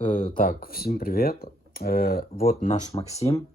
Э, так, всім привіт. Е, вот наш Максим.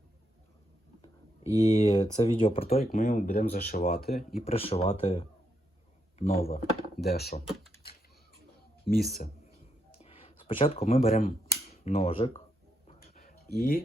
І це відео про те, як ми йому будемо зашивати і пришивати нове дещо. Місце. Спочатку ми беремо ножик і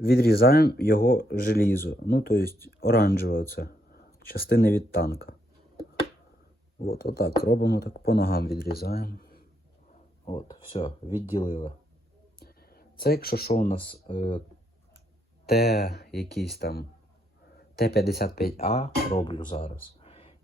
відрізаємо його желізо. Ну, тобто оранжеве це. Частини від танка. От, отак. Робимо так по ногам відрізаємо. От, все, відділили. Це, якщо що, у нас е, Т якийсь там Т-55А роблю зараз.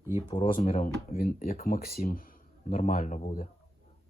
І по розмірам він як Максим нормально буде.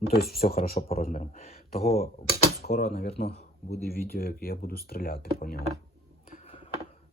Ну, тобто все хорошо по розмірам. Того скоро, мабуть, буде відео, як я буду стріляти по ньому.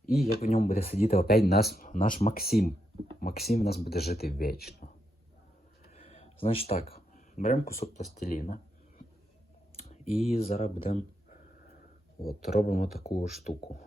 І як в ньому буде сидіти опять наш, наш Максим. Максим у нас буде жити вічно. Значить так, беремо кусок пластиліна. І зараз будемо от, робимо таку штуку.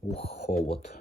Ух, хобот.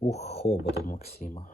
Ух, хобот Максима.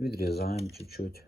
Відрізаємо чуть-чуть.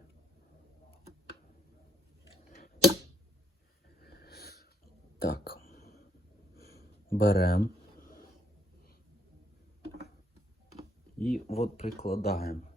Так. Беремо. І от прикладаємо.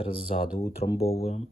Тепер ззаду утрамбовуємо,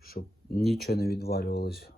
щоб нічого не відвалювалось.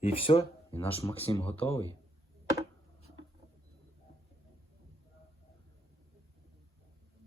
І все, і наш Максим готовий.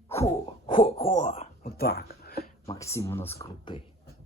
Хо, хо, хо! Отак. Максим у нас крутий.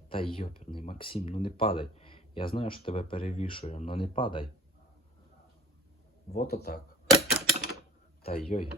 Та йоперний, Максим, ну не падай. Я знаю, що тебе перевішую, але не падай. Вот отак. Та йой.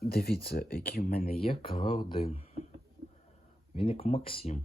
Дивіться, який в мене є КВ-1. Він як Максим.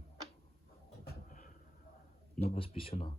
Ну без пісюна.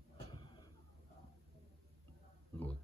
От.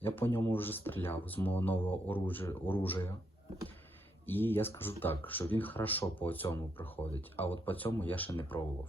Я по ньому вже стріляв з мого нового оружия. І я скажу так, що він хорошо по цьому проходить, а от по цьому я ще не пробував.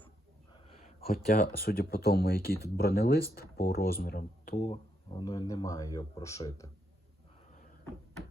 Хоча, судя по тому, який тут бронелист по розмірам, то воно не має його прошити.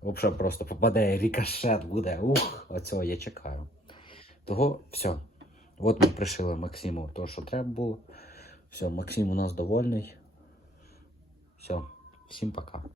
Взагалі просто попаде рікошет буде. Ух, оцього я чекаю. Того все. От ми пришили Максиму то, що треба було. Все, Максим у нас довольний. Все, всім пока.